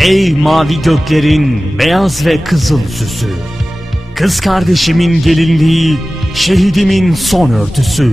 Ey mavi göklerin beyaz ve kızıl süsü Kız kardeşimin gelinliği Şehidimin son örtüsü.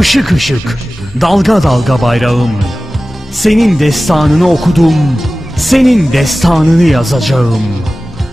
Işık ışık Dalga dalga bayrağım Senin destanını okudum Senin destanını yazacağım.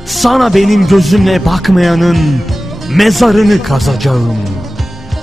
Sana benim gözümle bakmayanın Mezarını kazacağım.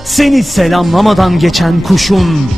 Seni selamlamadan geçen kuşun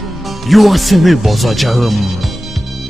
Yuvasını bozacağım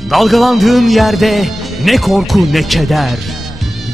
Dalgalandığın yerde ne korku ne keder.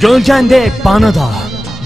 Gölgende bana da,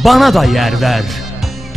bana da yer ver.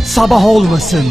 Sabah olmasın,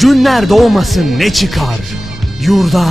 günler doğmasın ne çıkar. Yurda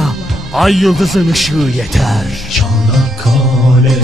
ay yıldızın ışığı yeter. Çanakkale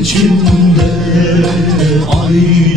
içinde aynalı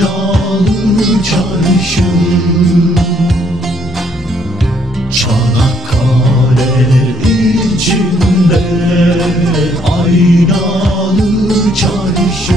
aynalı çarşı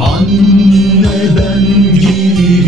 Anne ben gidiyorum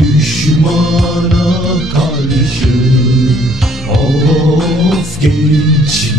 düşmana karşı. Of gençliğim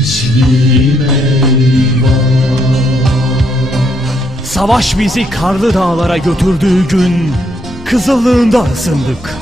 gençliğim Savaş bizi karlı dağlara götürdüğü gün Kızıllığında ısındık.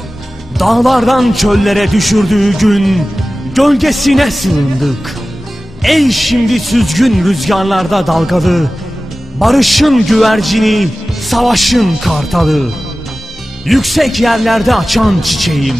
Dağlardan çöllere düşürdüğü gün Gölgesine sığındık. Ey şimdi süzgün rüzgarlarda dalgalı Barışın güvercini Savaşın kartalı. Yüksek yerlerde açan çiçeğim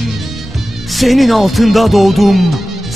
Senin altında doğdum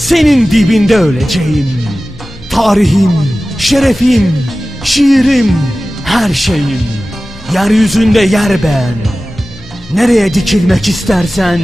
Senin dibinde öleceğim. Tarihim, şerefim, şiirim, her şeyim. Yeryüzünde yer ben. Nereye dikilmek istersen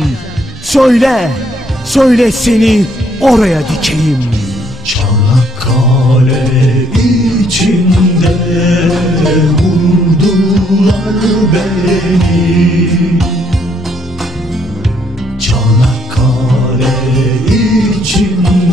Söyle, söyle seni oraya dikeyim. Çanakkale içinde vurdular beni. Çanakkale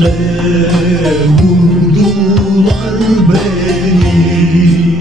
içinde vurdular beni.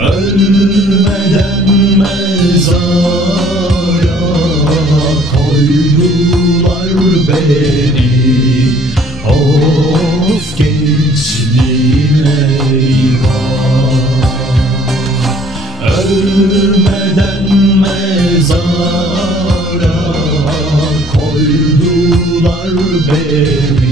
Ölmeden mezara koydular beni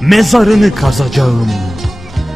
Mezarını kazacağım.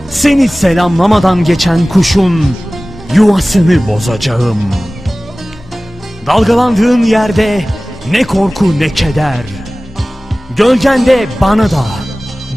Seni selamlamadan geçen kuşun Yuvasını bozacağım. Dalgalandığın yerde ne korku ne keder. Gölgende bana da,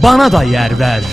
bana da yer ver.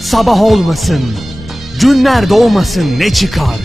Sabah olmasın, günler doğmasın ne çıkar.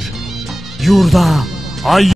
Yurda ay